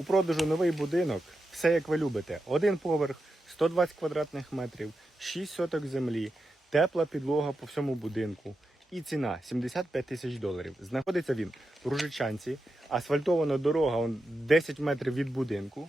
У продажу новий будинок, все як ви любите. Один поверх, 120 квадратних метрів, 6 соток землі, тепла підлога по всьому будинку. І ціна 75 тисяч доларів. Знаходиться він в Ружичанці, асфальтована дорога 10 метрів від будинку.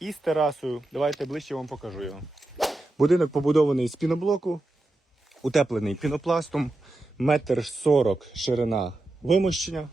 І з терасою. Давайте ближче вам покажу його. Будинок побудований з піноблоку, утеплений пінопластом, метр 40 ширина вимощення.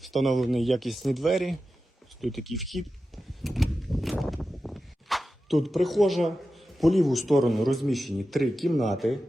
Встановлені якісні двері. Тут такий вхід. Тут прихожа. По ліву сторону розміщені три кімнати.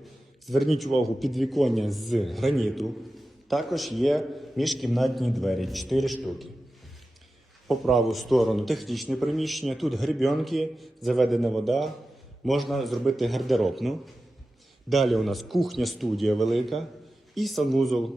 Зверніть увагу, підвіконня з граніту. Також є міжкімнатні двері 4 штуки. По праву сторону технічне приміщення. Тут гребінки, заведена вода. Можна зробити гардеробну. Далі у нас кухня студія велика і санвузол.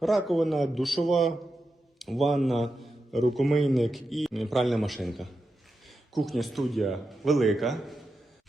Раковина, душова, ванна, рукомийник і пральна машинка. Кухня студія велика.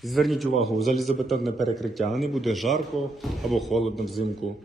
Зверніть увагу, залізобетонне перекриття, не буде жарко або холодно взимку.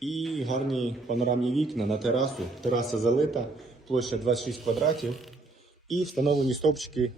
І гарні панорамні вікна на терасу. Тераса залита, площа 26 квадратів. І встановлені стовпчики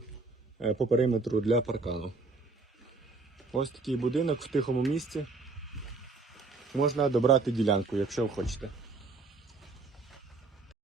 е, по периметру для паркану. Ось такий будинок в тихому місці. Можна добрати ділянку, якщо хочете.